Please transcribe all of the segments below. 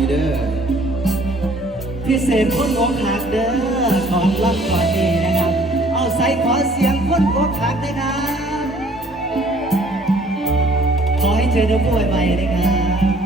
นี้เด้อพิเศษคนอกหักเด้อขอรับก่อนนี้นะครับ เอาใส่ขอเสียงคนอกหักนะครับ ขอให้เธอได้ป่วยไปนะครับ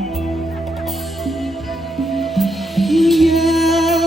ยา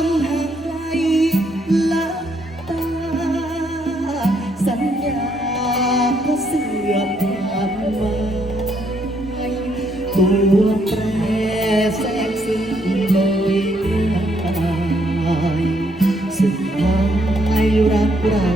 มห่างไกลลับตา สัญญาก็เสื่อมความหมายตัวแปร สุดท้ายรักเรา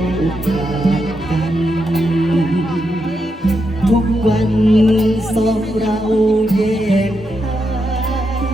ขาดกัน ทุกวันสองเราแยกทาง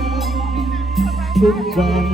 ทุกวัน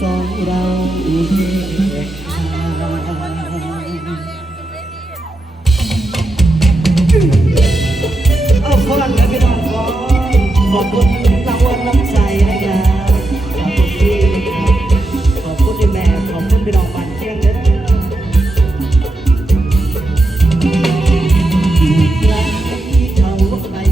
สองเราแยกทาง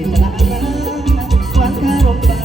กันที่ตลาดน้ำหวังคารมตา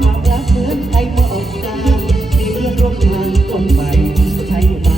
ความรักเหมือนไอ้หมอกตามีเรื่องร่วมทางคนใหม่ใช่ไหม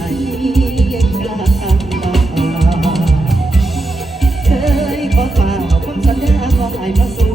ยังกล้าทำต่อเคยขอฝาเอาคำสัญญาของไอ้มาสู่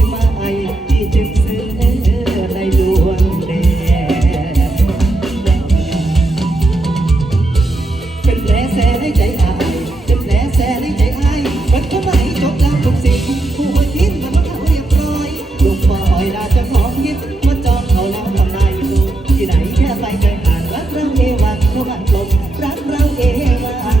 ในใจอายเป็นแผลแสในใจอายมันก็ไม่จบแล้วทุกสิ่งผู้คนคิดมันว่าเขาเรียบร้อยลูกปล่อยลาจะหอมยิดว่าจองเขาแล้วทำนายกูที่ไหนแค่ไปใจผ่านรักเราเอวันเพราะมันลมรักเราเอวัน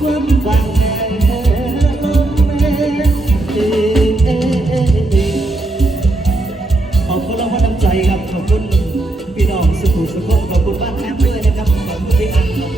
ความวางแผนลมเออเอเอเอขอบคุณรางวัลน้ำใจครับขอบคุณพี่น้องสุขุสุขภขอบคุณบ้านแอมด้วยนะครับขอบคุณพี่อันขอบ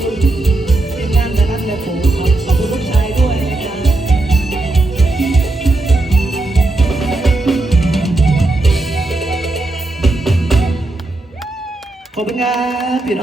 ขอบคุณครับพี่น้อง